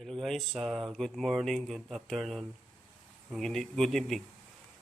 Hello guys, uh, good morning, good afternoon, good evening.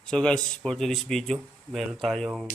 So guys, for today's video, meron tayong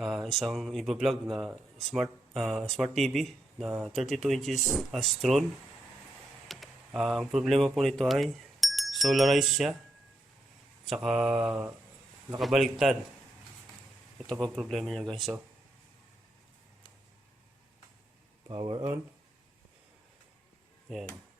uh, isang i-vlog na smart uh, smart TV na 32 inches Astron. Uh, ang problema po nito ay solarized siya, tsaka nakabaliktad. Ito ang problema niya guys. So, power on. Yan.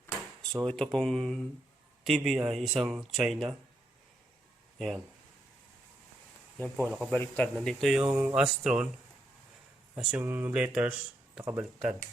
So, ito pong TV ay isang China. Ayan. Yan po, nakabaliktad. Nandito yung Astron. As yung letters, nakabaliktad.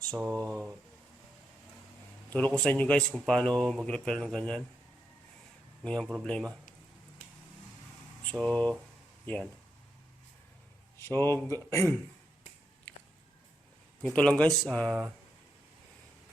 So, turo ko sa inyo guys kung paano mag-repair ng ganyan. Ngayong problema. So, yan. So, ito lang guys. Ah,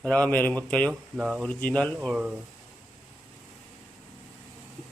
kailangan may remote kayo na original or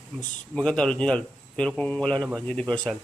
mas maganda original. Pero kung wala naman, universal.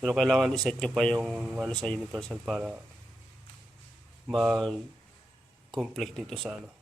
Pero kailangan iset nyo pa yung ano sa universal para mag-complete dito sa ano.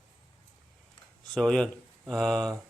So, yun. Ah,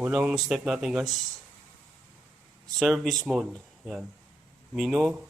unang step natin guys. Service mode. Yan. Menu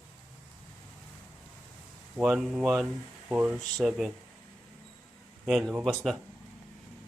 1147. Yan, lumabas na.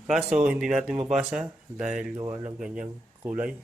Kaso, hindi natin mabasa dahil gawa ng ganyang kulay.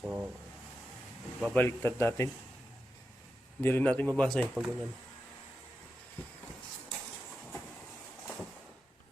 So, babaliktad natin. Hindi rin natin mabasa yung pag ganyan.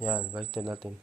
Yan, baliktad natin.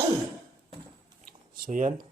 So, yan.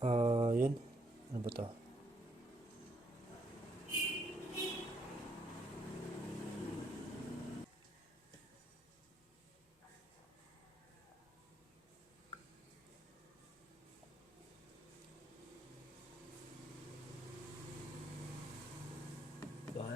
Ah, yan. Ano ba to?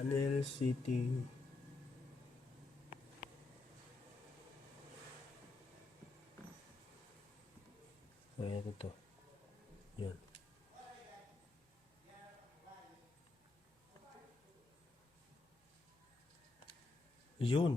Panel City. Ayan ito. Yan. Yun.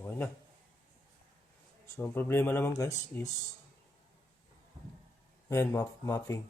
Okay na. So, ang problema naman guys is Ayan, map, mapping.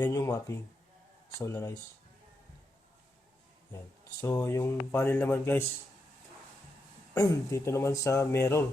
Yan yung mapping. Solarize. Yan. So, yung panel naman guys, dito naman sa mirror.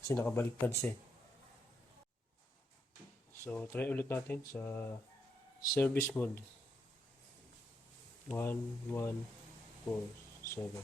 Kasi nakabaliktad siya. eh. So, try ulit natin sa service mode. 1, 1, 4, 7.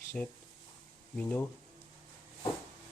Set. Menu.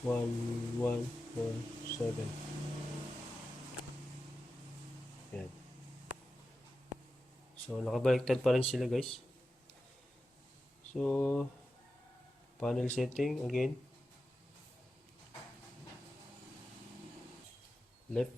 1, 1, 4, 7. Yan. So, nakabaliktad pa rin sila guys. So, panel setting again. Left.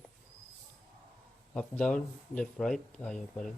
Up, down, left, right. Ayaw pa rin.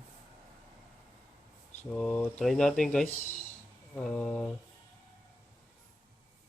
So, try natin guys. Uh,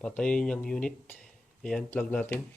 patayin yung unit. Ayan, plug natin.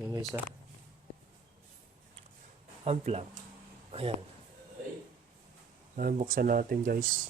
Yan guys ah. Unplug. Ayan. Ayan, buksan natin guys.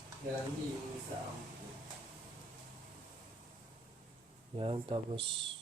Yan, tapos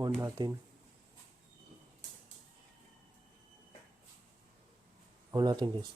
on natin. On natin guys.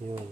Yun.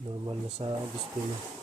Normal na sa display na.